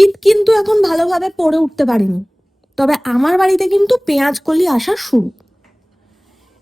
শীত কিন্তু এখন ভালোভাবে পড়ে উঠতে পারিনি। তবে আমার বাড়িতে কিন্তু পেঁয়াজ কলি আসা শুরু।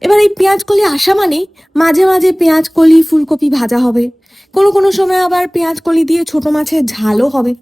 এবার এই পেঁয়াজ কলি আসা মানেই মাঝে মাঝে পেঁয়াজ কলি, ফুলকপি ভাজা হবে। কোনো কোনো সময় আবার পেঁয়াজ কলি দিয়ে ছোট মাছের ঝালও হবে।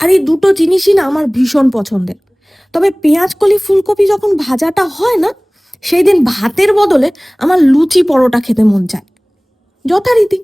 আর এই দুটো জিনিসই না আমার ভীষণ পছন্দের। তবে পেঁয়াজ কলি, ফুলকপি যখন ভাজাটা হয় না, সেই দিন ভাতের বদলে আমার লুচি পরোটা খেতে মন চায়। যথারীতি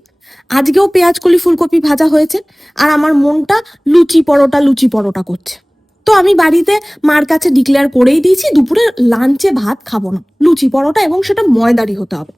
আজকেও পেঁয়াজ কলি ফুলকপি ভাজা হয়েছে আর আমার মনটা লুচি পরোটা লুচি পরোটা করছে। তো আমি বাড়িতে মার কাছে ডিক্লেয়ার করেই দিয়েছি, দুপুরে লাঞ্চে ভাত খাব না। লুচি পরোটা এবং সেটা ময়দারি হতে হবে।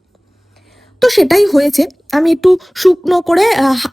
তো সেটাই হয়েছে। আমি একটু শুকনো করে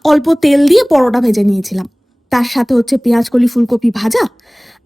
অল্প তেল দিয়ে পরোটা ভেজে নিয়েছিলাম। তার সাথে হচ্ছে পেঁয়াজ কলি ফুলকপি ভাজা।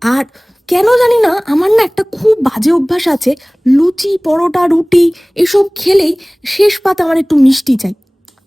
আর কেন জানি না, আমার না একটা খুব বাজে অভ্যাস আছে। লুচি, পরোটা, রুটি এসব খেলেই শেষ পাতে আমার একটু মিষ্টি চাই।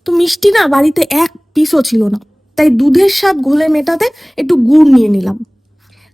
তো মিষ্টি না, বাড়িতে এক পিসও ছিল না। তাই দুধের স্বাদ ঘোলে মেটাতে একটু গুড় নিয়ে নিলাম।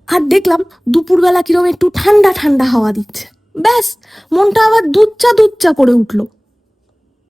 আর দেখলাম দুপুরবেলা কিরম একটু ঠান্ডা ঠান্ডা হাওয়া দিচ্ছে। ব্যাস, মনটা আবার দুধ চা দুধ চা করে উঠল।